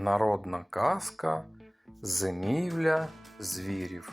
Народна казка Зимівля звірів.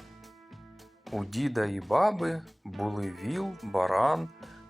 У діда і баби були віл, баран,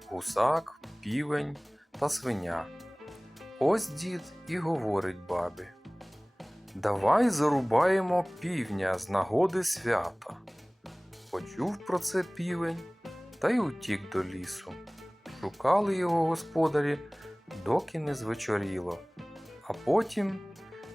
гусак, півень та свиня. Ось дід і говорить бабі. Давай зарубаємо півня з нагоди свята. Почув про це півень та й утік до лісу. Шукали його господарі, доки не звечоріло, а потім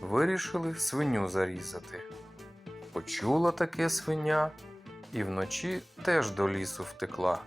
вирішили свиню зарізати. Почула таке свиня і вночі теж до лісу втекла.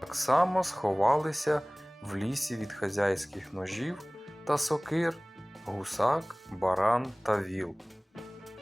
Так само сховалися в лісі від хазяйських ножів та сокир, гусак, баран та віл.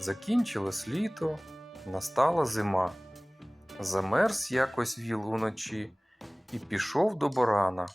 Закінчилось літо, настала зима. Замерз якось віл уночі і пішов до барана.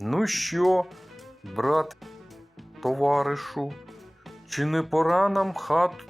Ну що, брат, товаришу, чи не пора нам хату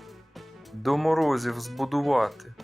до морозів збудувати?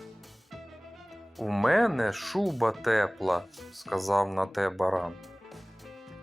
У мене шуба тепла, сказав на те баран.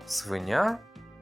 Свиня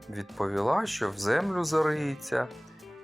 відповіла, що в землю зариється,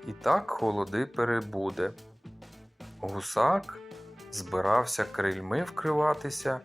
і так холоди перебуде. Гусак збирався крильми вкриватися,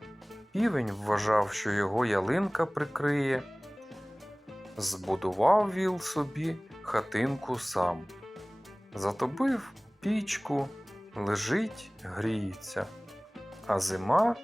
півень вважав, що його ялинка прикриє. Збудував віл собі хатинку сам. Затобив пічку, лежить, гріється. А зима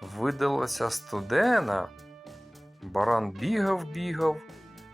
видалася студена. Баран бігав, бігав,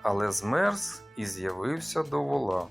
але змерз і з'явився до вола.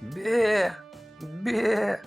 Бе, бе,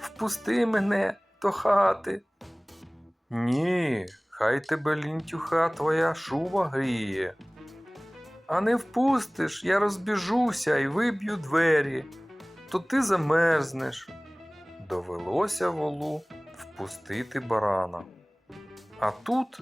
впусти мене до хати. Ні, хай тебе лінтюха твоя шуба гріє. А не впустиш, я розбіжуся і виб'ю двері, то ти замерзнеш. Довелося волу впустити барана. А тут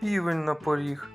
півень на поріг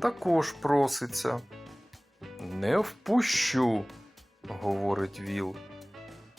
також проситься. Не впущу, говорить віл.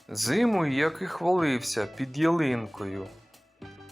Зиму як і хвалився під ялинкою.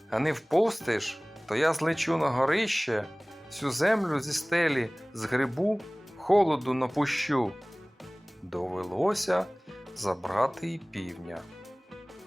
А не впустиш, то я злечу на горище, всю землю зі стелі згребу, холоду напущу. Довелося забрати і півня.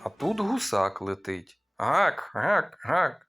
А тут гусак летить. Гак, гак, гак.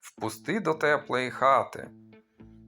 Впусти до теплої хати.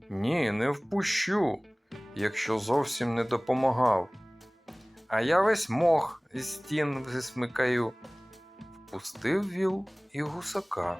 Ні, не впущу, якщо зовсім не допомагав. А я весь мох із стін висмикаю. Впустив віл і гусака.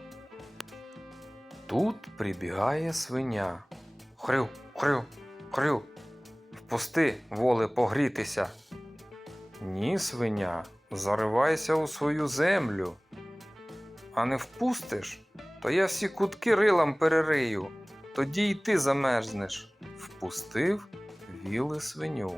Тут прибігає свиня. Хрю, хрю, хрю. Впусти, воле, погрітися. Ні, свиня, заривайся у свою землю. А не впустиш, то я всі кутки рилам перерию, тоді й ти замерзнеш. Впустив віли свиню.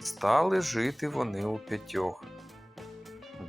Стали жити вони у п'ятьох.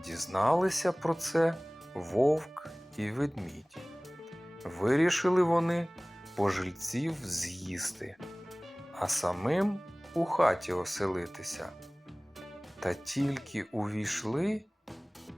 Дізналися про це вовк і ведмідь. Вирішили вони пожильців з'їсти, а самим у хаті оселитися. Та тільки увійшли,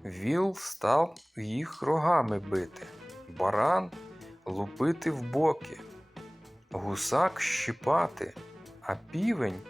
віл став їх рогами бити, баран лупити в боки, гусак щипати, а півень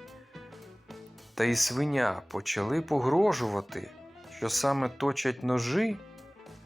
та й свиня почали погрожувати, що саме точать ножи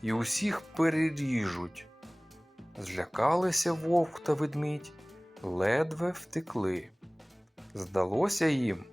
і усіх переріжуть. Злякалися вовк та ведмідь, ледве втекли. Здалося їм,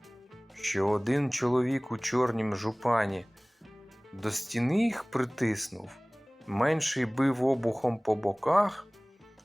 що один чоловік у чорнім жупані до стіни їх притиснув, менший бив обухом по боках,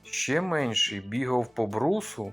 ще менший бігав по брусу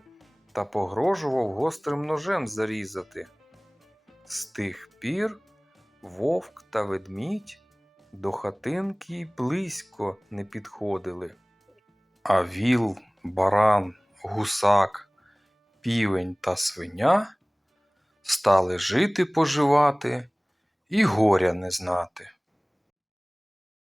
та погрожував гострим ножем зарізати. З тих пір вовк та ведмідь до хатинки й близько не підходили. А віл, баран, гусак, півень та свиня стали жити поживати і горя не знати.